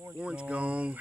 Orange Gong.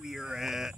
We are at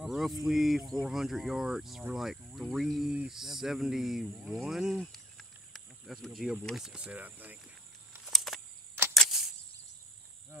roughly 400 yards. We're like 371. That's what Geoballistic said, I think.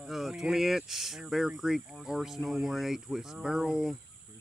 Uh, 20 inch Bear Creek Arsenal 1 8 twist barrel,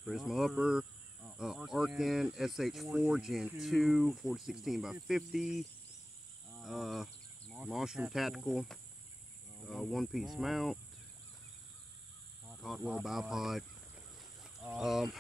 Prisma upper, uh, Arken SH4 Gen 2 4 to 16 by 50, uh, Monstrum Tactical, uh, one piece mount, Caldwell bipod, um,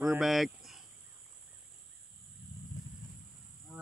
rear bag.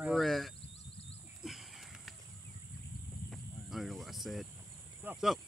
We're at, I don't know what I said. So,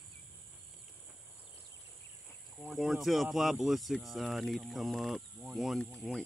corn to Applied Ballistics uh, need to come up. 1.9 mils.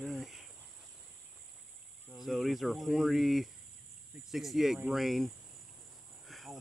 Okay. So these are Hornady 68 grain.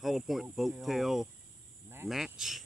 hollow point boat tail match.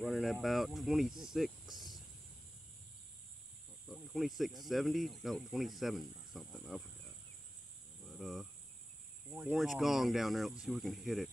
Running about 26 about 2670 no 27 something I forgot. But uh four inch gong down there let's see if we can hit it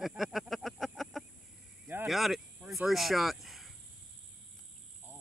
Got, got it First first shot. shot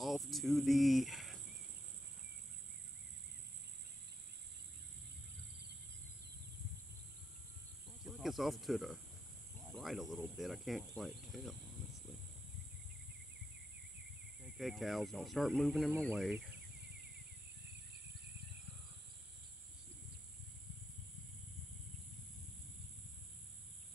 off to the I like it's off to the right a little bit. I can't quite tell, honestly. Okay, cows, don't start moving in my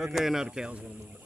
Okay, now the cows want to move.